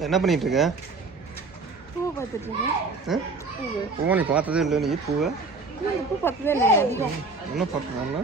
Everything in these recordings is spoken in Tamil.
என்ன பண்ணிட்டு இருக்க பூ பார்த்துட்டு இருக்கேன்? பூவு. நீ பார்த்ததே இல்லை நீ பூவை? பூ பார்த்ததே இல்லை அதிகம். என்ன பார்க்கலாம்னா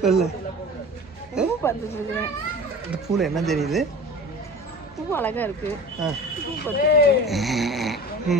சொல்லு. பூ பார்த்துட்டு இந்த பூவில் என்ன தெரியுது? பூ அழகா இருக்கு. பூ பார்த்துட்டு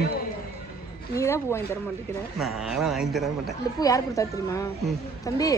நீ தான் பூ வாங்கி தர மாட்டேங்கிற. நான்லாம் வாங்கி தர மாட்டேன். இந்த பூ யார் கொடுத்தா தெரியுமா? ம். தம்பி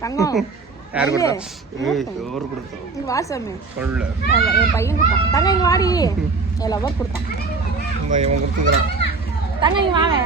தங்கம். யார் கொடுத்தா? ஏய் எவர் கொடுத்தோம் இங்க வா சாமி. சொல்ல. என் பையன் கொடுத்தான். தங்க இங்க வாடி. என் லவர் கொடுத்தான். இந்த இவன் கொடுத்துக்கிறான். தங்க இங்க வாங்க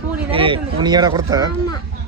பூ நீ தானே நீ யாரா கொடுத்த?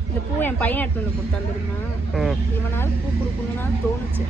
இந்த பூ என் பையன் எடுத்து வந்து கொடுத்தான் தெரியுமா? ம். இவனாவது பூ கொடுக்கணும்னு தோணுச்சு.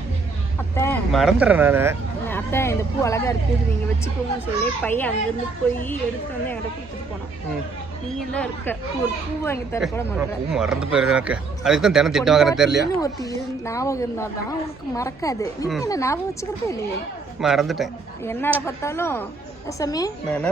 அத்தை. மறந்துடுறேன் நான். அத்தை இந்த பூ அழகா இருக்கு இது நீங்க வச்சுக்கோங்கன்னு சொல்லி பையன் அங்கிருந்து போய் எடுத்து வந்து என்கிட்ட கொடுத்துட்டு போனான். ம். நீ தான் இருக்க ஒரு பூ வாங்கி தர கூட மாட்டேன். பூ மறந்து போயிருது எனக்கு. அதுக்கு தான் தினம் திட்டு வாங்குறேன் தெரியலையா? இன்னும் ஒருத்தி ஞாபகம் இருந்தா தான் உனக்கு மறக்காது. நீ என்ன ஞாபகம் வச்சுக்கிறதே இல்லையே. மறந்துட்டேன். என்னால பார்த்தாலும் சாமி நான்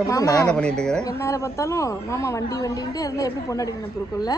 பண்ணிட்டு இருக்கிறேன்? என்னால பார்த்தாலும் மாமா வண்டி வண்டின்ட்டு இருந்தா எப்படி பொண்டாட்டி நினைப்பு இருக்கும்ல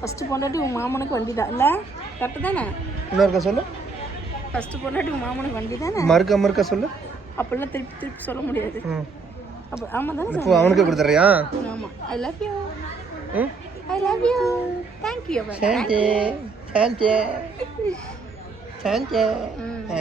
ஃபர்ஸ்ட் பொண்டாட்டி உன் மாமனுக்கு வண்டி தான் இல்ல? கரெக்டு தானே? இன்னொருக்க சொல்லு. ஃபர்ஸ்ட் பொண்டாட்டி மாமனுக்கு வண்டி தானே? மறுக்க மறுக்க சொல்லு. அப்படிலாம் திருப்பி திருப்பி சொல்ல முடியாது. அப்போ ஆமா தானே இப்போ அவனுக்கு கொடுத்துறியா ஆமா. I love you I love you thank you சாந்தே சாந்தே சாந்தே ம். ஆ.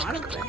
ஆளுக்கு